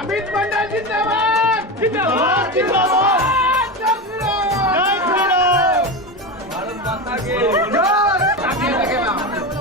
अमित मंडल जिंदाबाद जिंदाबाद जिंदाबाद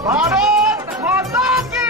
भारत माता की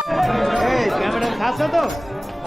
कैमरा खास है तो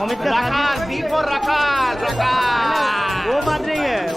अमित का शादी रखाल दी फॉर रखाल रखाल वो बात नहीं है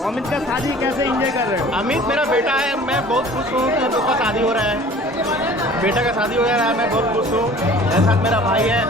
अमित का शादी कैसे एंजॉय कर रहे हो अमित मेरा बेटा है मैं बहुत खुश हूँ कि उसका शादी हो रहा है बेटा का शादी हो रहा है मैं बहुत खुश हूँ मेरे साथ मेरा भाई है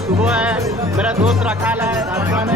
शुभ है मेरा दोस्त रखाल है রাজমান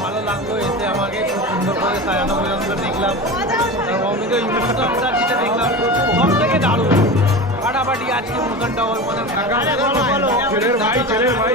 ভালো লাগলো এসে আমাকে খুব সুন্দর করে সাজানো পর্যন্ত দেখলাম তার অমিত ইমোশনটা আমরা যেটা দেখলাম সব থেকে দারুণ ফাটাফাটি আজকে মুখনটা ওর মধ্যে ছেলের ভাই ছেলের ভাই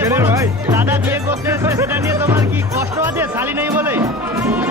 ছেলের ভাই দাদা বিয়ে করতে এসে সেটা নিয়ে তোমার কি কষ্ট আছে? শালি নেই বলে।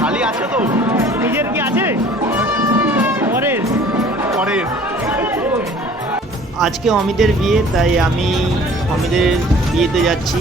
খালি আছে তো। নিজের কি আছে? পরের। পরের। আজকে অমিতের বিয়ে তাই আমি অমিতের বিয়েতে যাচ্ছি।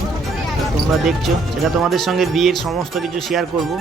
তোমরা দেখছ সেটা তোমাদের সঙ্গে বিয়ের সমস্ত কিছু শেয়ার করব।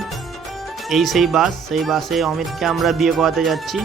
এই সেই বাস সেই বাসে অমিতকে আমরা বিয়ে করাতে যাচ্ছি।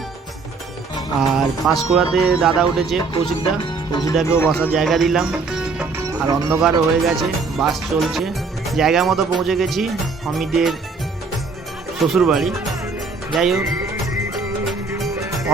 আর পাঁশকুড়াতে দাদা উঠেছে কৌশিকদা। কৌশিকদাকেও বসার জায়গা দিলাম। আর অন্ধকার হয়ে গেছে বাস চলছে। জায়গা মতো পৌঁছে গেছি অমিতের শ্বশুরবাড়ি। যাই হোক,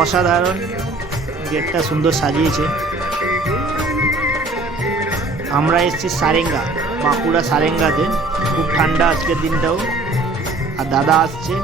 অসাধারণ গেটটা সুন্দর সাজিয়েছে। আমরা এসেছি সারেঙ্গা, বাঁকুড়া সারেঙ্গাতে। খুব ঠান্ডা আজকের দিনটাও। আর দাদা আসছে।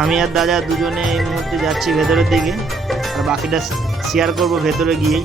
আমি আর দাদা দুজনে এই মুহূর্তে যাচ্ছি ভেতরের দিকে। আর বাকিটা শেয়ার করব ভেতরে গিয়েই।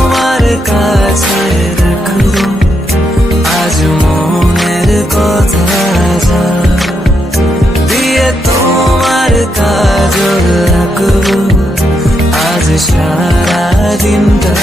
সারা দিনটা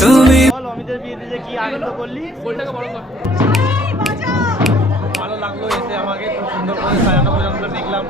তুমি অমিতের বিয়েতে যে কি আনন্দ করলি ভালো লাগল এসে আমাকে খুব সুন্দর করে সাজানো পর্যন্ত দেখলাম।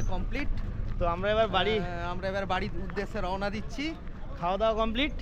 বিয়ে কমপ্লিট তো আমরা এবার বাড়ি আমরা এবার বাড়ির উদ্দেশ্যে রওনা দিচ্ছি। খাওয়া দাওয়া কমপ্লিট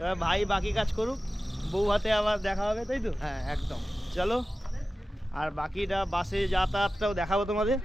এবার ভাই বাকি কাজ করুক। বউ হাতে আবার দেখা হবে তাই তো? হ্যাঁ একদম। চলো। আর বাকিটা বাসে যাতায়াতটাও দেখাবো তোমাদের।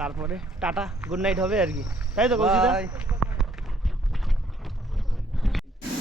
তারপরে টাটা গুড নাইট হবে আর কি। তাই তো.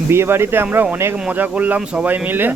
বিয়ে বাড়িতে আমরা অনেক মজা করলাম সবাই মিলে।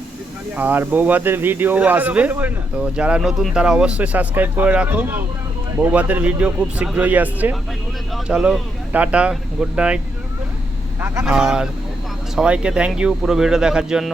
আর বৌভাতের ভিডিও আসবে। তো যারা নতুন তারা অবশ্যই সাবস্ক্রাইব করে রাখো। বৌভাতের ভিডিও খুব শীঘ্রই আসছে। চলো, টাটা গুড নাইট আর সবাইকে থ্যাংক ইউ পুরো ভিডিও দেখার জন্য।